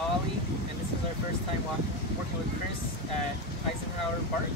Ollie, and this is our first time working with Chris at Eisenhower Park,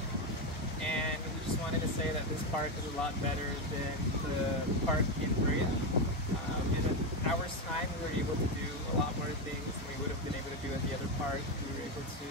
and we just wanted to say that this park is a lot better than the park in Brea. Um, in an hour's time, we were able to do a lot more things than we would have been able to do at the other park. We were able to.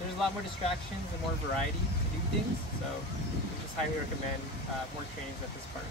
There's a lot more distractions and more variety to do things, so we just highly recommend uh, more trainings at this park.